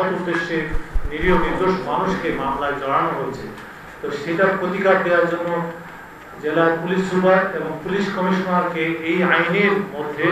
অসৎ উদ্দেশ্যে নিরীহ নির্দোষ মানুষকে মামলায় জড়ানো হয়েছে। তো সেটার প্রতিকার দেওয়ার জন্য জেলার পুলিশ সুপার এবং পুলিশ কমিশনারকে এই আইনের মধ্যে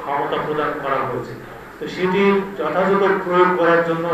ক্ষমতা প্রদান করা হয়েছে। তো সেটি যথাযথ প্রয়োগ করার জন্য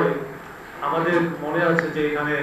আমাদের মনে আছে যে এখানে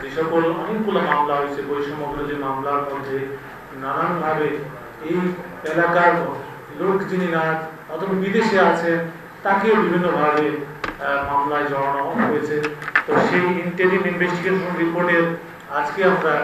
যে সকল অনেকগুলো মামলা হয়েছে বৈষম্য যে মামলার মধ্যে নানানভাবে এই এলাকার লোক যিনি না, অথবা বিদেশে আছেন, তাকেও বিভিন্নভাবে মামলায় জড়ানো হয়েছে। তো সেই ইন্টারিম ইনভেস্টিগেশন রিপোর্টের আজকে আমরা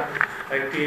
একটি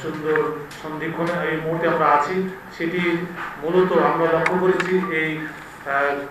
সুন্দর সন্ধিক্ষণে এই মুহূর্তে আমরা আছি। সেটি মূলত আমরা লক্ষ্য করেছি এই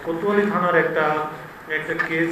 কোতোয়ালি থানার একটা একটা কেস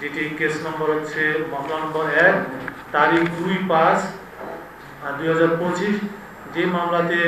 যেটি কেস নম্বর হচ্ছে মামলা নম্বর এক, তারিখ দুই পাঁচ দুই যে মামলাতে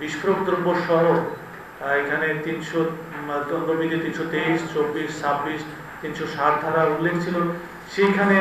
বিস্ফোরক দ্রব্য সহ এখানে তিনশো দণ্ডবিধি তিনশো তেইশ, চব্বিশ, ছাব্বিশ, তিনশো ষাট ধারা উল্লেখ ছিল। সেইখানে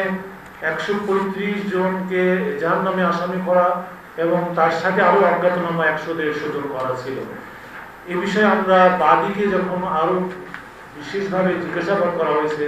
একশো পঁয়ত্রিশ জনকে যার নামে আসামি করা এবং তার সাথে আরও অজ্ঞাতনামা একশো দেড়শো জন করা ছিল। এ বিষয়ে আমরা বাদীকে যখন আরও বিশেষভাবে জিজ্ঞাসাবাদ করা হয়েছে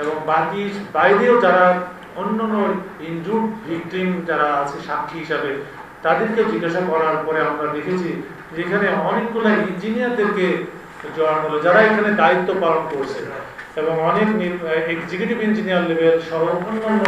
এবং বাদী বাইরেও যারা অন্যান্য ইনজুড ভিকটিম যারা আছে, সাক্ষী হিসাবে তাদেরকে জিজ্ঞাসা করার পরে আমরা দেখেছি যেখানে অনেকগুলো ইঞ্জিনিয়ারদেরকে জড়ানো হলো, যারা এখানে দায়িত্ব পালন করছে। এবং অনেক এক্সিকিউটিভ ইঞ্জিনিয়ার লেভেল সহ অন্যান্য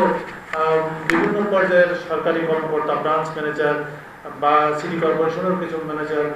বিভিন্ন পর্যায়ের সরকারি কর্মকর্তা ব্রাঞ্চ ম্যানেজার বা সিটি কর্পোরেশনের কিছু ম্যানেজার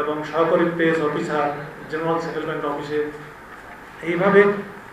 এবং সহকারী প্রেস অফিসার জেনারেল সেটেলমেন্ট অফিসে এইভাবে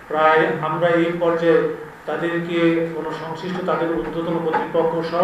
প্রায় আমরা এই পর্যায়ে তাদেরকে কোনো সংশ্লিষ্ট, তাদের ঊর্ধ্বতন কর্তৃপক্ষ সহ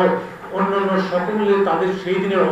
অন্যান্য সকলে তাদের সেই দিনের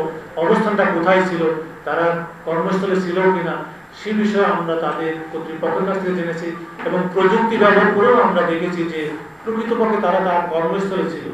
অবস্থানটা কোথায় ছিল তারা কর্মস্থলে ছিল কিনা, সে বিষয়ে আমরা তাদের কর্তৃপক্ষের কাছ থেকে জেনেছি এবং প্রযুক্তি ব্যবহার করেও আমরা দেখেছি যে প্রকৃতপক্ষে তারা তার কর্মস্থলে ছিল।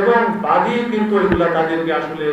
এবং বাদী কিন্তু এগুলা তাদেরকে আসলে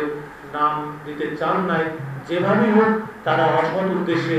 নাম দিতে চান নাই। যেভাবেই হোক, তারা অসৎ উদ্দেশ্যে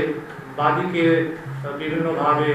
বাদীকে বিভিন্নভাবে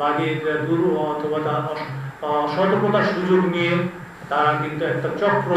বাদীর দূর অথবা তার সতর্কতার সুযোগ নিয়ে তারা কিন্তু একটা চক্র,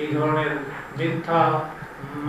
এই ধরনের মিথ্যা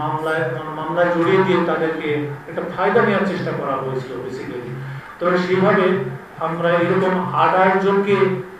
মামলায় মানে মামলায় জড়িয়ে দিয়ে তাদেরকে একটা ফায়দা নেওয়ার চেষ্টা করা হয়েছিল বেসিক্যালি আমরা এরকম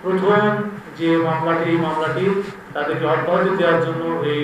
প্রথম যে মামলাটি, এই মামলাটি তাদেরকে অব্যাহতি দেওয়ার জন্য এই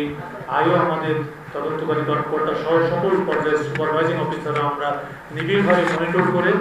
আমাদের তদন্তকারী কর্মকর্তা সহ সকল পর্যায়ের সুপারভাইজিং অফিসাররা আমরা নিবিড়ভাবে মনিটর করে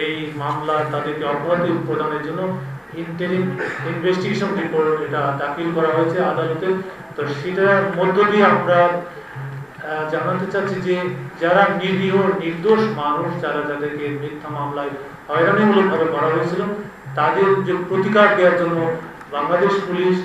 এই মামলা তাদেরকে অব্যাহতি প্রদানের জন্য ইনভেস্টিগেশন রিপোর্ট এটা দাখিল করা হয়েছে আদালতে। তো সেটার মধ্য দিয়ে আমরা জানাতে চাচ্ছি যে যারা নিরীহ, নির্দোষ মানুষ, যারা যাদেরকে মিথ্যা মামলায় হয়রানিমূলকভাবে করা হয়েছিল, তাদের যে প্রতিকার দেওয়ার জন্য বাংলাদেশ পুলিশ,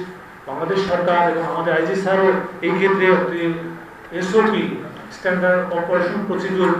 বাংলাদেশ সরকার এবং আমাদের আইজি স্যারও এই ক্ষেত্রে এসওপি স্ট্যান্ডার্ড অপারেশন প্রসিডিউর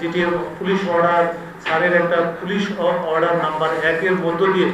যেটি পুলিশ অর্ডার, স্যারের একটা পুলিশ অর্ডার নাম্বার একের মধ্য দিয়ে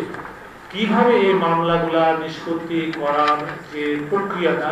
কীভাবে এই মামলাগুলা নিষ্পত্তি করার যে প্রক্রিয়াটা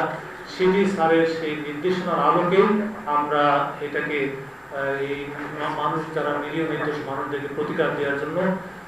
সেটি স্যারের সেই নির্দেশনার আলোকে আমরা এটাকে এই মানুষ যারা নিরীহ নির্দোষ মানুষদেরকে প্রতিকার দেওয়ার জন্য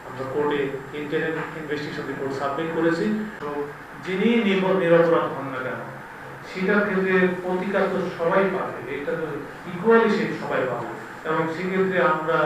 আমরা কোর্টে ইন্টারনেট ইনভেস্টিগেশন রিপোর্ট সাবমিট করেছি। তো যিনি নিরপরাধ হন না কেন, সেটার ক্ষেত্রে প্রতিকার তো সবাই পাবে, এটা তো ইকুয়ালি সে সবাই পাবে। এবং সেক্ষেত্রে আমরা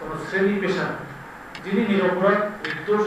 কোনো শ্রেণি পেশা যিনি নিরপরাধ, নির্দোষ,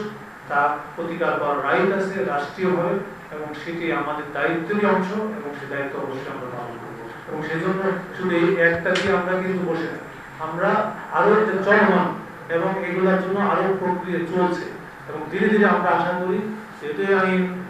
তার প্রতিকার পাওয়ার রাইট আছে রাষ্ট্রীয়ভাবে। এবং সেটি আমাদের দায়িত্বেরই অংশ এবং সেই দায়িত্ব অবশ্যই আমরা পালন করব। এবং সেজন্য শুধু এই একটা দিয়ে আমরা কিন্তু বসে না, আমরা আরও চলমান এবং এগুলোর জন্য আরও প্রক্রিয়া চলছে। এবং ধীরে ধীরে আমরা আশা করি যেহেতু আইন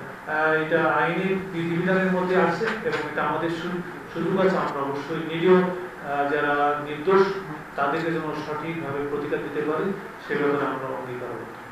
এটা আইনের বিধিবিধানের মধ্যে আসছে এবং এটা আমাদের সু- সুযোগ আছে, আমরা অবশ্যই নিরীহ যারা নির্দোষ, তাদেরকে যেন সঠিকভাবে প্রতিকার দিতে পারি, সে ব্যাপারে আমরা অঙ্গীকার করতে